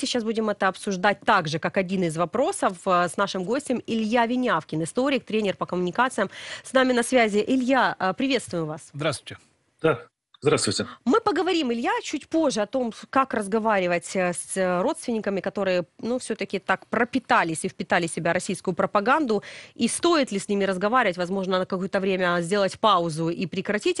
сейчас будем это обсуждать так же, как один из вопросов э, с нашим гостем Илья Винявкин, историк, тренер по коммуникациям. С нами на связи. Илья, э, приветствую вас. Здравствуйте. Да, Здравствуйте. Мы поговорим, Илья, чуть позже о том, как разговаривать э, с э, родственниками, которые, ну, все-таки так пропитались и впитали в себя российскую пропаганду, и стоит ли с ними разговаривать, возможно, на какое-то время сделать паузу и прекратить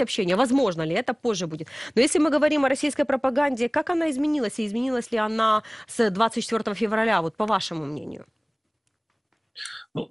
общение, возможно ли, это позже будет. Но если мы говорим о российской пропаганде, как она изменилась, и изменилась ли она с 24 февраля, вот по вашему мнению? Ну,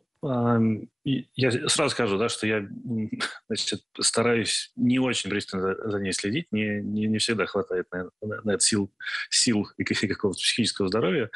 я сразу скажу, да, что я значит, стараюсь не очень пристально за, за ней следить, не, не, не всегда хватает на, на, на это сил, сил и какого-то психического здоровья.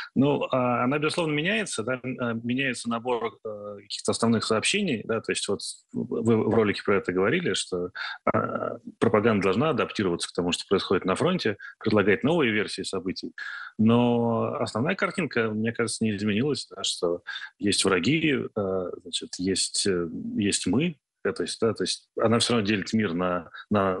Но а, она, безусловно, меняется, да, а, меняется набор а, каких-то основных сообщений, да, то есть вот вы в ролике про это говорили, что а, пропаганда должна адаптироваться к тому, что происходит на фронте, предлагать новые версии событий, но основная картинка, мне кажется, не изменилась, да, что есть враги, а, значит, значит, есть, э, есть мы, то есть, да, то есть она все равно делит мир на, на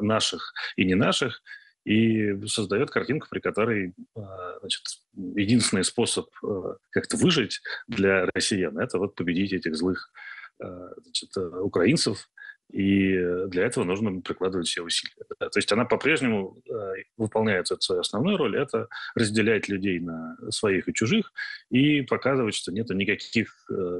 наших и не наших, и создает картинку, при которой а, значит, единственный способ э, как-то выжить для россиян – это вот победить этих злых значит, э, украинцев, и для этого нужно прикладывать все усилия. То есть она по-прежнему э, выполняет эту свою основную роль, это разделять людей на своих и чужих и показывать, что нет никаких э,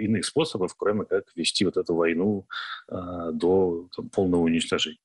иных способов, кроме как вести вот эту войну э, до там, полного уничтожения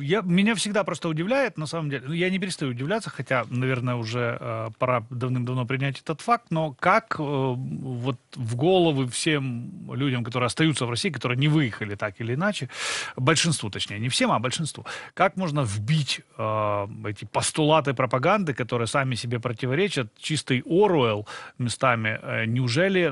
я, меня всегда просто удивляет, на самом деле, ну, я не перестаю удивляться, хотя, наверное, уже э, пора давным-давно принять этот факт, но как э, вот в головы всем людям, которые остаются в России, которые не выехали так или иначе, большинству, точнее, не всем, а большинству, как можно вбить э, эти постулаты пропаганды, которые сами себе противоречат, чистый Оруэлл местами, э, неужели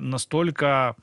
настолько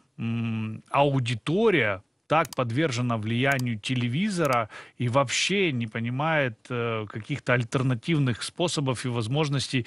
аудитория так подвержена влиянию телевизора и вообще не понимает э, каких-то альтернативных способов и возможностей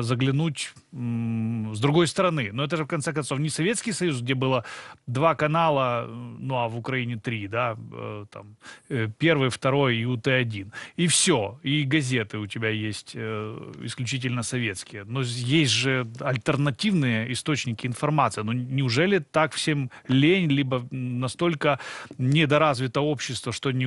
заглянуть с другой стороны. Но это же, в конце концов, не Советский Союз, где было два канала, ну, а в Украине три, да, э, там, э, первый, второй и УТ-1. И все. И газеты у тебя есть э, исключительно советские. Но есть же альтернативные источники информации. Ну, неужели так всем лень, либо настолько недоразвито общество, что не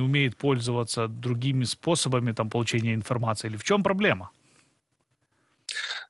умеет пользоваться другими способами там, получения информации? Или в чем проблема?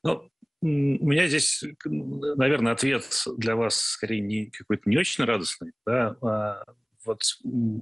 Ну, у меня здесь, наверное, ответ для вас скорее не какой-то не очень радостный. Да? А вот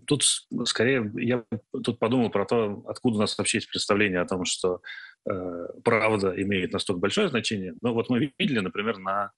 тут скорее я тут подумал про то, откуда у нас вообще есть представление о том, что э, правда имеет настолько большое значение. Ну вот мы видели, например, на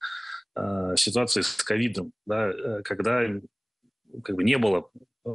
э, ситуации с ковидом, да, э, когда как бы не было э,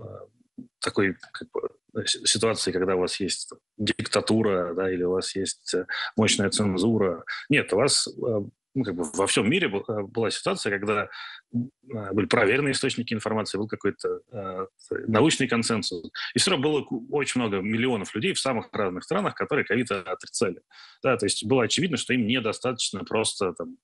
такой как бы, ситуации, когда у вас есть диктатура, да, или у вас есть э, мощная цензура. Нет, у вас э, ну, как бы во всем мире была ситуация, когда были проверенные источники информации, был какой-то э, научный консенсус. И все равно было очень много миллионов людей в самых разных странах, которые ковид отрицали. Да, то есть было очевидно, что им недостаточно просто там,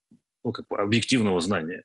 ну, как бы объективного знания.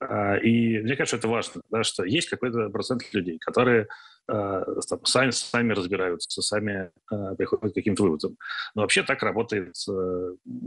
А, и мне кажется, это важно, да, что есть какой-то процент людей, которые э, сами, сами разбираются, сами э, приходят к каким-то выводам. Но вообще так работает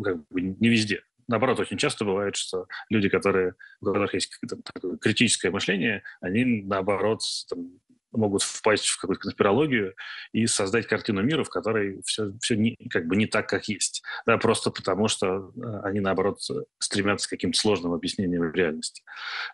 как бы не везде. Наоборот, очень часто бывает, что люди, которые, у которых есть такое критическое мышление, они, наоборот, там, могут впасть в какую-то конспирологию и создать картину мира, в которой все, все не, как бы не так, как есть. Да, просто потому, что э, они, наоборот, стремятся к каким-то сложным объяснениям реальности.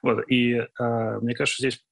Вот. И э, мне кажется, здесь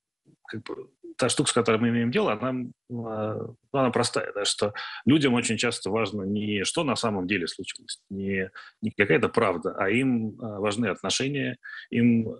как бы, та штука, с которой мы имеем дело, она, э, она простая, да, что людям очень часто важно не что на самом деле случилось, не, не какая-то правда, а им э, важны отношения, им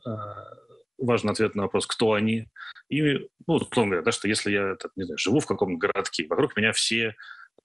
важен ответ на вопрос, кто они. И, ну, условно говоря, да, что если я, так, не знаю, живу в каком-то городке, вокруг меня все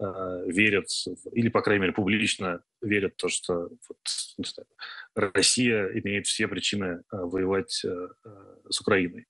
э, верят, или, по крайней мере, публично верят в то, что вот, не знаю, Россия имеет все причины э, воевать э, э, с Украиной.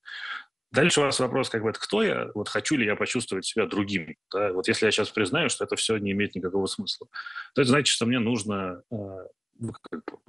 Дальше у вас вопрос, как бы, это кто я? Вот хочу ли я почувствовать себя другим? Да? Вот если я сейчас признаю, что это все не имеет никакого смысла, то это значит, что мне нужно э,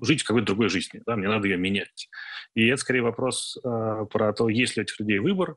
жить какой-то другой жизни, да, мне надо ее менять. И это скорее вопрос э, про то, есть ли у этих людей выбор,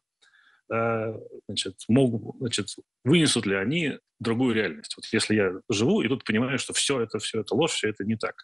э, значит, могут, значит, вынесут ли они другую реальность. Вот если я живу и тут понимаю, что все это, все это ложь, все это не так.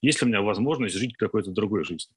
Есть ли у меня возможность жить какой-то другой жизнью?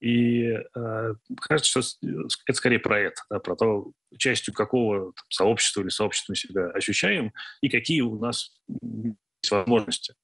И э, кажется, что это скорее про это, да, про то, частью какого там, сообщества или сообщества мы себя ощущаем, и какие у нас есть возможности.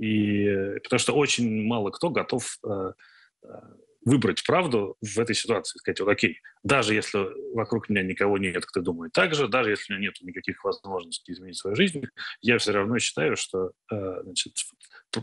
И потому что очень мало кто готов э, э, выбрать правду в этой ситуации, сказать, вот окей, даже если вокруг меня никого нет, кто думает так же, даже если у меня нет никаких возможностей изменить свою жизнь, я все равно считаю, что э, значит,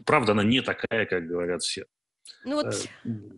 правда, она не такая, как говорят все. Ну вот,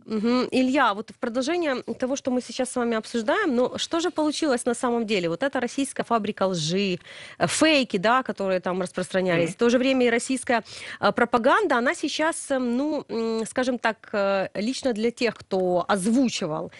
угу. Илья, вот в продолжение того, что мы сейчас с вами обсуждаем, ну что же получилось на самом деле? Вот эта российская фабрика лжи, э, фейки, да, которые там распространялись, mm-hmm. в то же время и российская э, пропаганда, она сейчас, ну, скажем так, лично для тех, кто озвучивал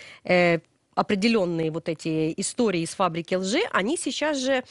определенные вот эти истории из фабрики лжи, они сейчас же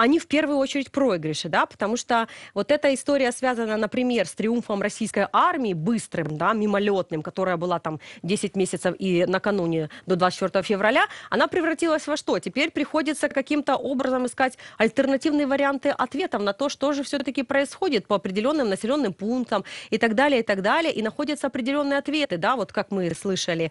они в первую очередь проигрыши, да, потому что вот эта история связана, например, с триумфом российской армии, быстрым, да, мимолетным, которая была там 10 месяцев и накануне до 24 февраля, она превратилась во что? Теперь приходится каким-то образом искать альтернативные варианты ответов на то, что же все-таки происходит по определенным населенным пунктам и так далее, и так далее, и находятся определенные ответы, да, вот как мы слышали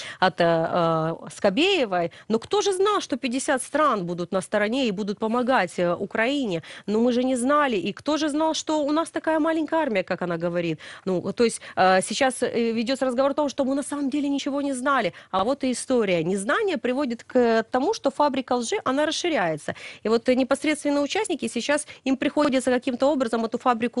от э, э Скобеевой, но кто же знал, что 50 стран будут на стороне и будут помогать э, Украине. Но мы же не знали. И кто же знал, что у нас такая маленькая армия, как она говорит? Ну, то есть э, сейчас э, ведется разговор о том, что мы на самом деле ничего не знали. А вот и история. Незнание приводит к тому, что фабрика лжи, она расширяется. И вот непосредственно участники сейчас, им приходится каким-то образом эту фабрику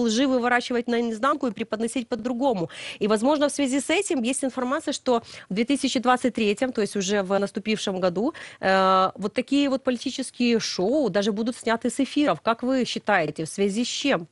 лжи выворачивать на изнанку и преподносить по-другому. И, возможно, в связи с этим есть информация, что в 2023, то есть уже в наступившем году, э, вот такие вот политические шоу даже будут сняты эфиров. Как вы считаете, в связи с чем?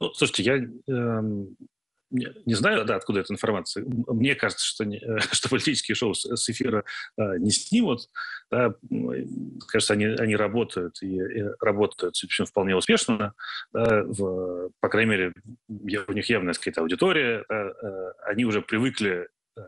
Ну, слушайте, я э, не знаю, да, откуда эта информация. Мне кажется, что, не, что политические шоу с, с эфира э, не снимут. Да, кажется, они, они работают и, и работают причем вполне успешно. Да, в, по крайней мере, у них явная какая-то аудитория. Да, э, они уже привыкли э,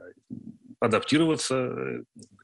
адаптироваться э,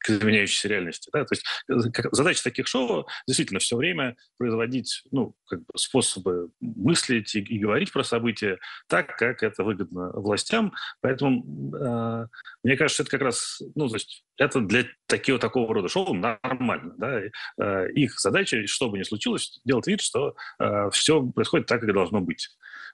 к изменяющейся реальности. Да? То есть э, задача таких шоу действительно все время производить ну, как бы способы мыслить и, и говорить про события так, как это выгодно властям. Поэтому э, мне кажется, это как раз, ну, то есть это для такого, такого рода шоу нормально. Да? Э, их задача, что бы ни случилось, делать вид, что э, все происходит так, как должно быть.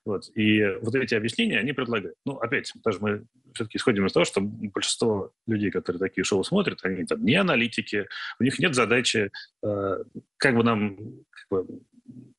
Вот. И вот эти объяснения они предлагают. Ну, опять, даже мы все-таки исходим из того, что большинство людей, которые такие шоу смотрят, они там не аналитики, у них нет задачи, э, как бы нам как бы,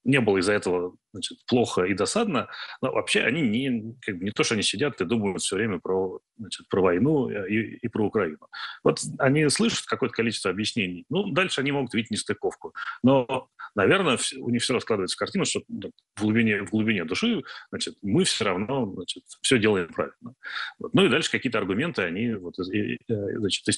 не было из-за этого значит, плохо и досадно, но вообще они не, как бы, не то, что они сидят и думают все время про, значит, про войну и, и про Украину. Вот они слышат какое-то количество объяснений. Ну, дальше они могут видеть нестыковку. Но, наверное, у них все раскладывается картина, что ну, в глубине, в глубине души значит, мы все равно значит, все делаем правильно. Вот. Ну и дальше какие-то аргументы они вот, и, значит, из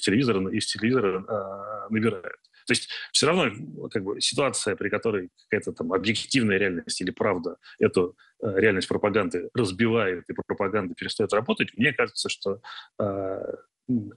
телевизора, из телевизора э, набирают. То есть все равно как бы, ситуация, при которой какая-то там объективная реальность или правда эту э, реальность пропаганды разбивает, и пропаганда перестает работать, мне кажется, что э,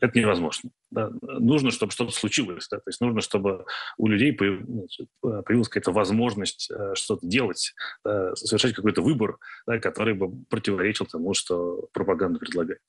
это невозможно. Да. Нужно, чтобы что-то случилось. Да. То есть нужно, чтобы у людей значит, э, появилась какая-то возможность э, что-то делать, э, совершать какой-то выбор, да, который бы противоречил тому, что пропаганда предлагает.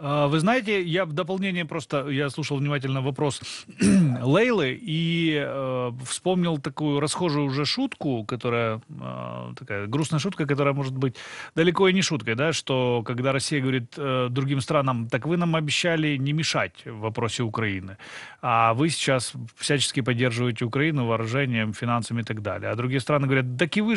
А, вы знаете, я в дополнение просто, я слушал внимательно вопрос Лейлы и э, вспомнил такую расхожую уже шутку, которая, э, такая грустная шутка, которая может быть далеко и не шуткой, да, что когда Россия говорит э, другим странам, так вы нам обещали не мешать в вопросе Украины, а вы сейчас всячески поддерживаете Украину вооружением, финансами и так далее. А другие страны говорят, так и вы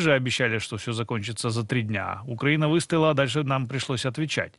же обещали, что все закончится за три дня. Украина выстояла, а дальше нам пришлось отвечать.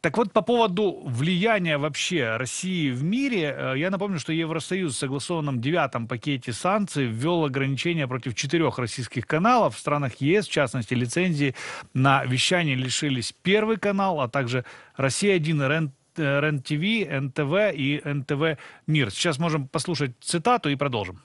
Э, так вот, по поводу влияния вообще России в мире, э, я напомню, что Евросоюз в согласованном девятом пакете санкций ввел ограничения против четырех российских каналов. В странах ЕС, в частности, лицензии на вещание лишились Первый канал, а также Россия-1, РЕН РЕН-ТВ, НТВ и НТВ Мир. Сейчас можем послушать цитату и продолжим.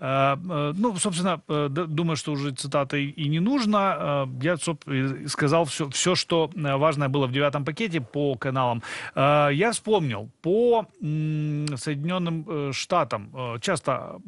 Ну, собственно, думаю, что уже цитата и не нужно. Я сказал все, все, что важное было в девятом пакете по каналам. Я вспомнил, по Соединенным Штатам часто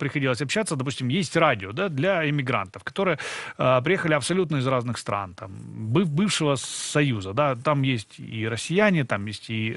приходилось общаться, допустим, есть радио да, для иммигрантов, которые приехали абсолютно из разных стран, там, бывшего Союза, да, там есть и россияне, там есть и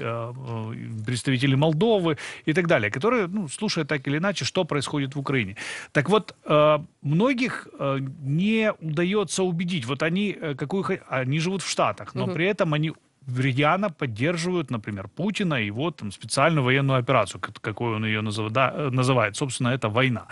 представители Молдовы и так далее, которые ну, слушают так или иначе, что происходит в Украине. Так вот, э, многих э, не удается убедить. Вот они, э, какую, они живут в Штатах, но угу. при этом они рьяно поддерживают, например, Путина и его там, специальную военную операцию, какой он ее называет, да, называет. Собственно, это война.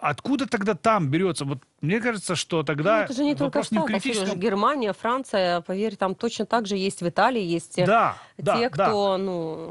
Откуда тогда там берется? Вот мне кажется, что тогда ну, это же не только Штаты, критическом... Германия, Франция, поверь, там точно так же есть в Италии, есть да, те, да, кто, да. ну...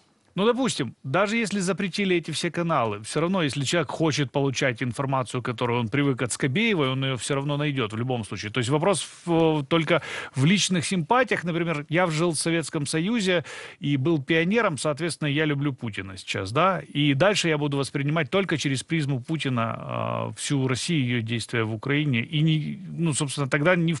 Ну, допустим, даже если запретили эти все каналы, все равно, если человек хочет получать информацию, которую он привык от Скобеева, он ее все равно найдет в любом случае. То есть вопрос в, только в личных симпатиях. Например, я жил в Советском Союзе и был пионером, соответственно, я люблю Путина сейчас, да, и дальше я буду воспринимать только через призму Путина э, всю Россию, ее действия в Украине. И, не, ну, собственно, тогда не в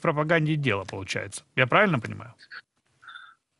пропаганде дело получается. Я правильно понимаю?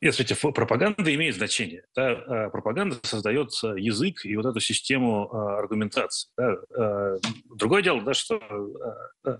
Нет, смотрите, пропаганда имеет значение. Да? А, пропаганда создает язык и вот эту систему а, аргументации. Да? А, другое дело, да, что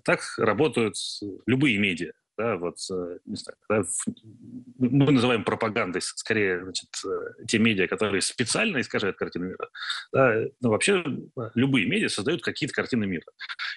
так работают любые медиа да, вот, э, не знаю, да, мы называем пропагандой скорее значит, э, те медиа, которые специально искажают картину мира. Да, но вообще э, любые медиа создают какие-то картины мира.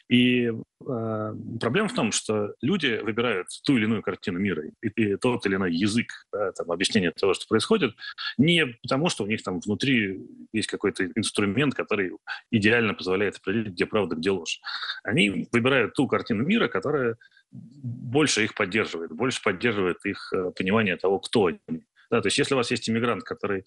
И э, проблема в том, что люди выбирают ту или иную картину мира и, и тот или иной язык, да, там, объяснение того, что происходит, не потому, что у них там внутри есть какой-то инструмент, который идеально позволяет определить, где правда, где ложь. Они выбирают ту картину мира, которая больше их поддерживает, больше поддерживает их э, понимание того, кто они. Да, то есть если у вас есть иммигрант, который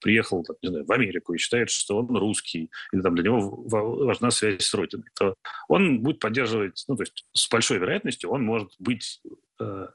приехал там, не знаю, в Америку и считает, что он русский, или там для него важна связь с родиной, то он будет поддерживать, ну, то есть с большой вероятностью он может быть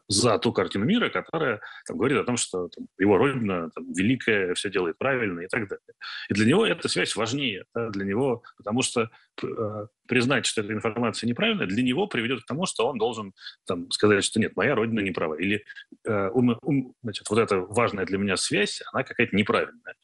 за ту картину мира, которая там, говорит о том, что там, его родина там, великая, все делает правильно и так далее. И для него эта связь важнее, да, для него, потому что э, признать, что эта информация неправильная, для него приведет к тому, что он должен там, сказать, что нет, моя родина не права. Или э, ум, ум, значит, вот эта важная для меня связь, она какая-то неправильная.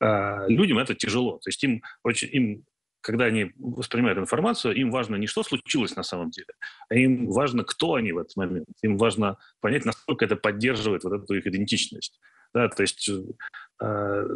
Э, людям это тяжело. То есть им, очень, им когда они воспринимают информацию, им важно не что случилось на самом деле, а им важно, кто они в этот момент. Им важно понять, насколько это поддерживает вот эту их идентичность. Да, то есть э,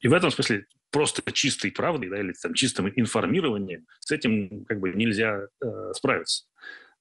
и в этом смысле просто чистой правдой да, или там, чистым информированием с этим как бы нельзя э, справиться.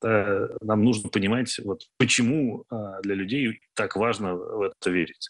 Да, нам нужно понимать, вот, почему э, для людей так важно в это верить.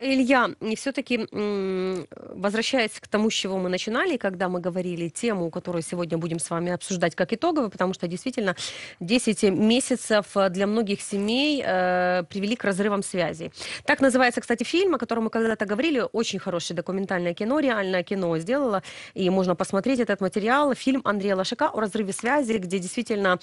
Илья, и все-таки возвращаясь к тому, с чего мы начинали, когда мы говорили тему, которую сегодня будем с вами обсуждать как итоговую, потому что действительно 10 месяцев для многих семей э, привели к разрывам связи. Так называется, кстати, фильм, о котором мы когда-то говорили, очень хорошее документальное кино, реальное кино сделала, и можно посмотреть этот материал, фильм Андрея Лошака о разрыве связи, где действительно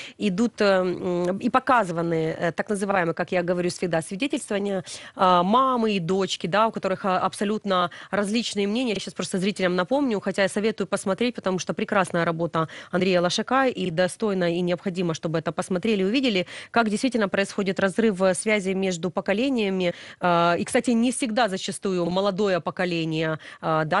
идут э, и показаны э, так называемые, как я говорю всегда, свидетельствования э, мамы и дочери, дочки, да, у которых а, абсолютно различные мнения. Я сейчас просто зрителям напомню, хотя я советую посмотреть, потому что прекрасная работа Андрея Лошака, и достойно и необходимо, чтобы это посмотрели и увидели, как действительно происходит разрыв связи между поколениями. А, и, кстати, не всегда зачастую молодое поколение, а, да,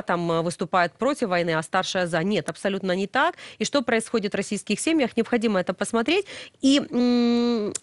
там выступает против войны, а старшее за. Нет, абсолютно не так. И что происходит в российских семьях, необходимо это посмотреть. И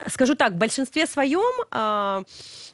скажу так, в большинстве своем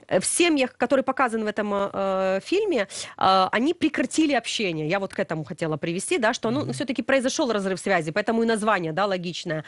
в семьях, которые показаны в этом э, фильме, э, они прекратили общение. Я вот к этому хотела привести, да, что, ну, mm-hmm. все-таки произошел разрыв связи, поэтому и название, да, логичное.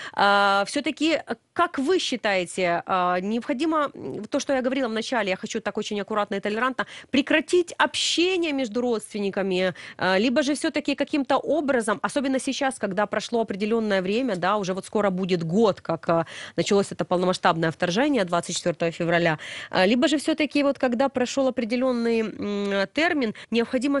Э, все-таки, как вы считаете, э, необходимо, то, что я говорила в начале, я хочу так очень аккуратно и толерантно, прекратить общение между родственниками, э, либо же все-таки каким-то образом, особенно сейчас, когда прошло определенное время, да, уже вот скоро будет год, как э, началось это полномасштабное вторжение 24 февраля, э, либо же все-таки вот когда прошел определенный термин, необходимо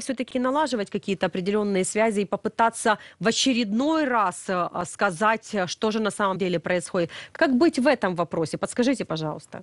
все-таки налаживать какие-то определенные связи и попытаться в очередной раз э, сказать, что же на самом деле происходит. Как быть в этом вопросе? Подскажите, пожалуйста.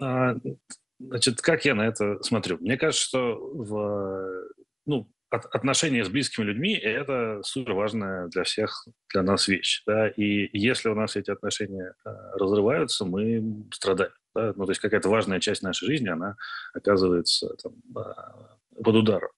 А, значит, как я на это смотрю? Мне кажется, что в, ну, отношения с близкими людьми – это супер важная для всех, для нас вещь. Да? И если у нас эти отношения э, разрываются, мы страдаем. Да? Ну, то есть какая-то важная часть нашей жизни, она оказывается там, э, под ударом.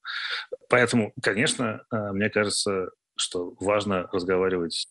Поэтому, конечно, э, мне кажется, что важно разговаривать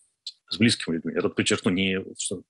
с близкими людьми. Я тут подчеркну, не, что,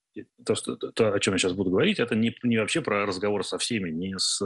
то, что, то, о чем я сейчас буду говорить, это не, не вообще про разговор со всеми, не с,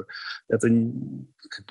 это не,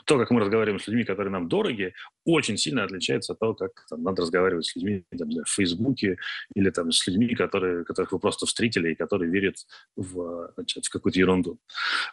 то, как мы разговариваем с людьми, которые нам дороги, очень сильно отличается от того, как там, надо разговаривать с людьми там, в Фейсбуке или там, с людьми, которые, которых вы просто встретили и которые верят в, значит, в какую-то ерунду.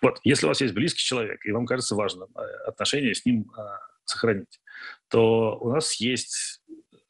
Вот, если у вас есть близкий человек, и вам кажется важным э, отношения с ним а, сохранить, то у нас есть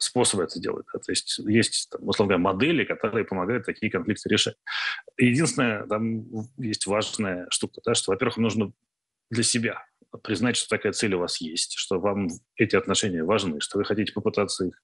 способы это делать. То есть есть, там, условно говоря, модели, которые помогают такие конфликты решать. Единственное, там есть важная штука, да, что, во-первых, нужно для себя признать, что такая цель у вас есть, что вам эти отношения важны, что вы хотите попытаться их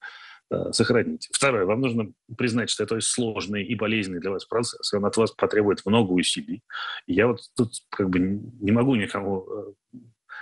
э, сохранить. Второе, вам нужно признать, что это сложный и болезненный для вас процесс, он от вас потребует много усилий. И я вот тут как бы не могу никому э,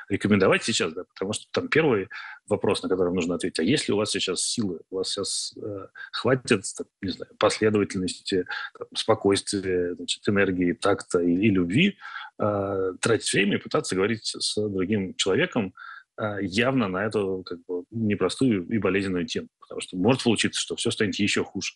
рекомендовать сейчас, да, потому что там первый вопрос, на который нужно ответить, а есть ли у вас сейчас силы, у вас сейчас э, хватит, там, не знаю, последовательности, там, спокойствия, значит, энергии, такта и, и любви э, тратить время и пытаться говорить с другим человеком э, явно на эту как бы, непростую и болезненную тему, потому что может получиться, что все станет еще хуже.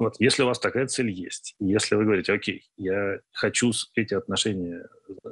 Вот, если у вас такая цель есть, если вы говорите, окей, я хочу эти отношения э,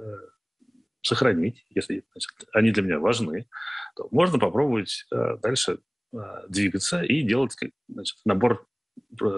сохранить, если значит, они для меня важны, то можно попробовать э, дальше э, двигаться и делать значит, набор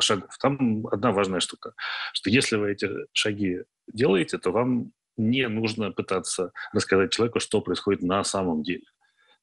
шагов. Там одна важная штука, что если вы эти шаги делаете, то вам не нужно пытаться рассказать человеку, что происходит на самом деле.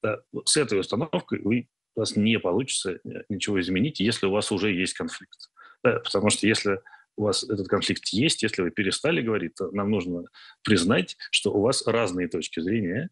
Да, с этой установкой вы, у вас не получится э, ничего изменить, если у вас уже есть конфликт. Да, потому что если у вас этот конфликт есть, если вы перестали говорить, то нам нужно признать, что у вас разные точки зрения,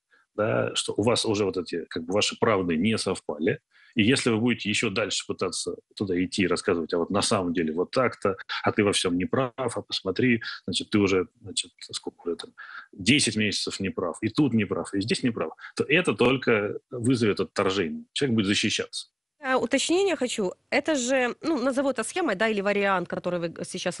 да, что у вас уже вот эти как бы ваши правды не совпали. И если вы будете еще дальше пытаться туда идти и рассказывать, а вот на самом деле вот так-то, а ты во всем не прав, а посмотри, значит, ты уже, значит, сколько уже там, 10 месяцев не прав, и тут не прав, и здесь не прав, то это только вызовет отторжение. Человек будет защищаться. Э, уточнение хочу. Это же, ну, назову это схемой, да, или вариант, который вы сейчас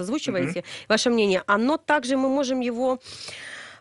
озвучиваете, mm-hmm. ваше мнение. Оно также мы можем его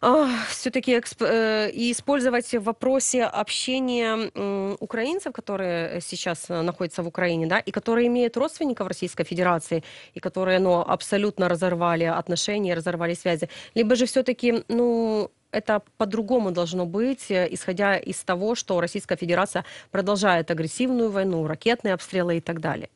э, все-таки эксп- э, использовать в вопросе общения э, украинцев, которые сейчас находятся в Украине, да, и которые имеют родственников Российской Федерации, и которые, ну, абсолютно разорвали отношения, разорвали связи. Либо же все-таки, ну, это по-другому должно быть, э, исходя из того, что Российская Федерация продолжает агрессивную войну, ракетные обстрелы и так далее?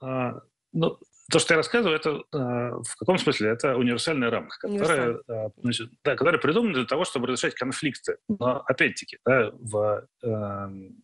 А, ну, то, что я рассказываю, это а, в каком смысле? Это универсальная рамка, которая, а, значит, да, которая придумана для того, чтобы разрешать конфликты. Но опять-таки, да, в, эм,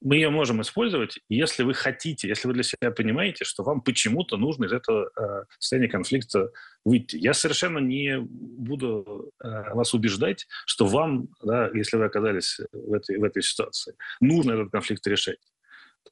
мы ее можем использовать, если вы хотите, если вы для себя понимаете, что вам почему-то нужно из этого э, состояния конфликта выйти. Я совершенно не буду э, вас убеждать, что вам, да, если вы оказались в этой, в этой ситуации, нужно этот конфликт решать.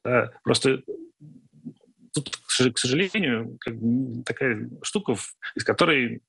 Да, просто тут, к сожалению, как, такая штука, из которой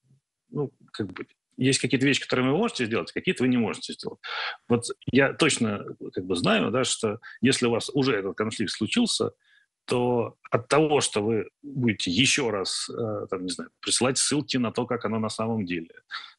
ну, как бы, есть какие-то вещи, которые вы можете сделать, какие-то вы не можете сделать. Вот я точно как бы знаю, да, что если у вас уже этот конфликт случился, то от того, что вы будете еще раз, э, там, не знаю, присылать ссылки на то, как оно на самом деле,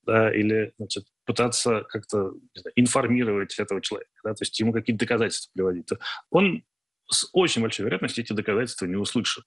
да, или значит, пытаться как-то информировать этого человека, да, то есть ему какие-то доказательства приводить, то он с очень большой вероятностью эти доказательства не услышит.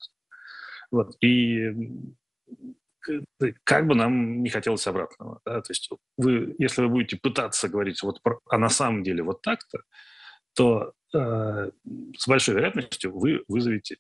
Вот. И как бы нам не хотелось обратного. Да? То есть вы, если вы будете пытаться говорить, вот, а на самом деле вот так-то, то э, с большой вероятностью вы вызовете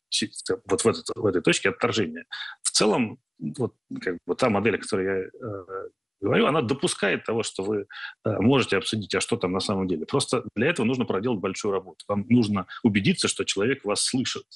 вот в, этот, в этой точке отторжение. В целом, вот, как бы, та модель, о которой я э, говорю, она допускает того, что вы э, можете обсудить, а что там на самом деле. Просто для этого нужно проделать большую работу. Вам нужно убедиться, что человек вас слышит.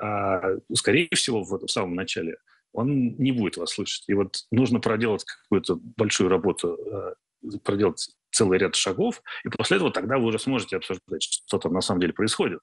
А, скорее всего, в, в самом начале – он не будет вас слышать. И вот нужно проделать какую-то большую работу, э, проделать целый ряд шагов, и после этого тогда вы уже сможете обсуждать, что там на самом деле происходит.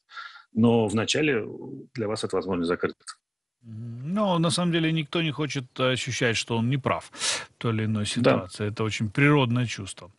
Но вначале для вас эта возможность закрыта. Ну, на самом деле никто не хочет ощущать, что он не прав в той или иной ситуации. Это очень природное чувство.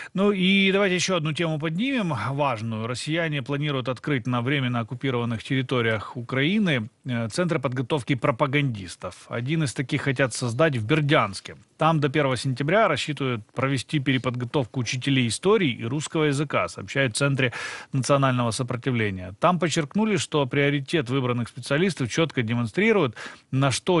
Ну и давайте еще одну тему поднимем, важную. Россияне планируют открыть на временно оккупированных территориях Украины э, центры подготовки пропагандистов. Один из таких хотят создать в Бердянске. Там до 1 сентября рассчитывают провести переподготовку учителей истории и русского языка, сообщают в Центре национального сопротивления. Там подчеркнули, что приоритет выбранных специалистов четко демонстрирует, на что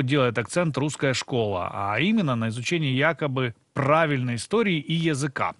делает акцент русская школа, а именно на изучении якобы правильной истории и языка.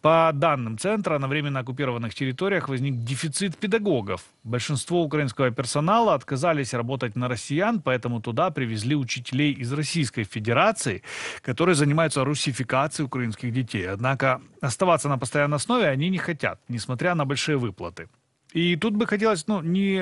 По данным Центра, на временно оккупированных территориях возник дефицит педагогов. Большинство украинского персонала отказались работать на россиян, поэтому туда привезли учителей из Российской Федерации, которые занимаются русификацией украинских детей. Однако оставаться на постоянной основе они не хотят, несмотря на большие выплаты. И тут бы хотелось, ну, не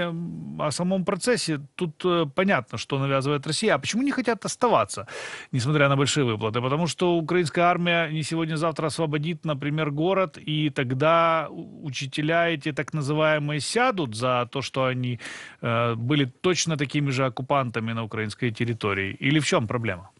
о самом процессе. Тут э, понятно, что навязывает Россия. А почему не хотят оставаться, несмотря на большие выплаты? Потому что украинская армия не сегодня-завтра освободит, например, город, и тогда учителя эти так называемые сядут за то, что они э, были точно такими же оккупантами на украинской территории. Или в чем проблема?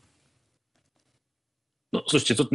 Ну, слушайте, тут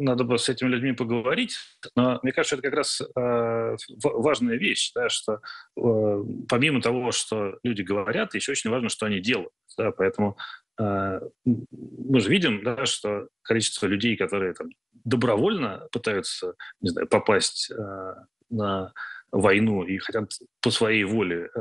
надо бы с этими людьми поговорить, но мне кажется, это как раз э, важная вещь, да, что э, помимо того, что люди говорят, еще очень важно, что они делают. Да, поэтому э, мы же видим, да, что количество людей, которые там, добровольно пытаются не знаю, попасть э, на войну и хотят по своей воле э,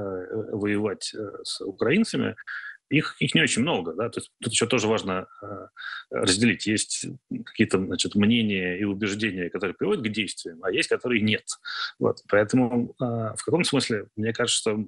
воевать э, с украинцами, их, их не очень много. Да? То есть, тут еще тоже важно э, разделить. Есть какие-то значит, мнения и убеждения, которые приводят к действиям, а есть, которые нет. Вот. Поэтому э, в каком смысле, мне кажется, что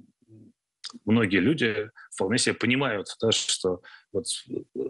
многие люди вполне себе понимают, да, что вот э,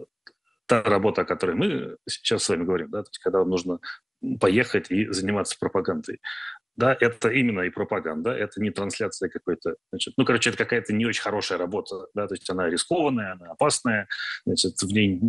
та работа, о которой мы сейчас с вами говорим, да, то есть когда нужно поехать и заниматься пропагандой да, это именно и пропаганда, это не трансляция какой-то, значит, ну, короче, это какая-то не очень хорошая работа, да, то есть она рискованная, она опасная, значит, в ней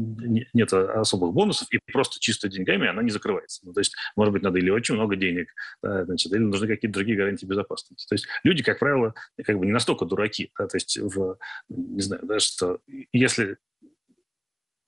нет особых бонусов, и просто чисто деньгами она не закрывается. Ну, то есть, может быть, надо или очень много денег, да, значит, или нужны какие-то другие гарантии безопасности. То есть люди, как правило, как бы не настолько дураки, да, то есть, в, не знаю, да, что если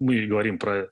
мы говорим про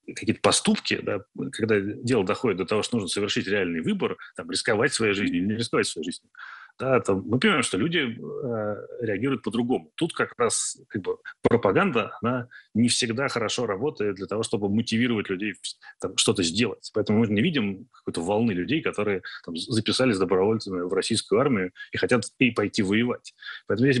какие-то поступки, да, когда дело доходит до того, что нужно совершить реальный выбор, там, рисковать своей жизнью или не рисковать своей жизнью, да, то мы понимаем, что люди э, реагируют по-другому. Тут как раз как бы, пропаганда, она не всегда хорошо работает для того, чтобы мотивировать людей там, что-то сделать. Поэтому мы не видим какой-то волны людей, которые там, записались добровольцами в российскую армию и хотят и пойти воевать. Поэтому есть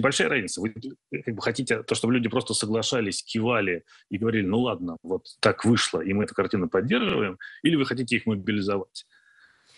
большая разница. Вы как бы, хотите то, чтобы люди просто соглашались, кивали и говорили, ну ладно, вот так вышло, и мы эту картину поддерживаем, или вы хотите их мобилизовать.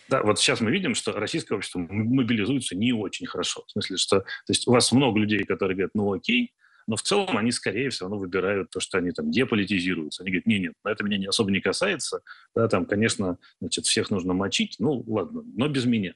Да, вот сейчас мы видим, что российское общество мобилизуется не очень хорошо. В смысле, что то есть у вас много людей, которые говорят, ну окей, но в целом они скорее все равно выбирают то, что они там деполитизируются. Они говорят, нет, нет, это меня не особо не касается. Да, там, конечно, значит, всех нужно мочить, ну ладно, но без меня.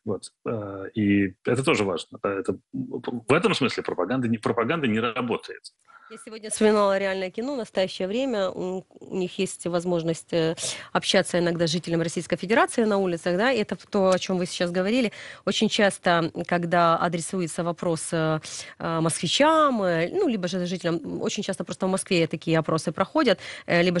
Вот. А, и это тоже важно. Это, в этом смысле пропаганда не, пропаганда не работает. Я сегодня вспоминала реальное кино «Настоящее время». У, них есть возможность э, общаться иногда с жителями Российской Федерации на улицах, да, это то, о чем вы сейчас говорили. Очень часто, когда адресуется вопрос э, э, москвичам, ну, либо же жителям, очень часто просто в Москве такие опросы проходят, либо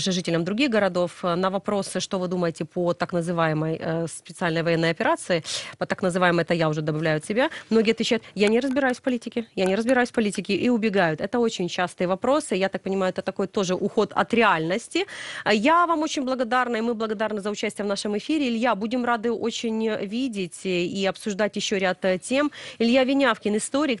же жителям других городов, на вопросы, что вы думаете по так называемой специальной военной операции, по так называемой, это я уже добавляю от себя, многие отвечают, я не разбираюсь в политике, я не разбираюсь в политике, и убегают. Это очень часто частые вопросы. Я так понимаю, это такой тоже уход от реальности. Я вам очень благодарна, и мы благодарны за участие в нашем эфире. Илья, будем рады очень видеть и обсуждать еще ряд тем. Илья Винявкин, историк,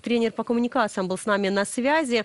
тренер по коммуникациям, был с нами на связи.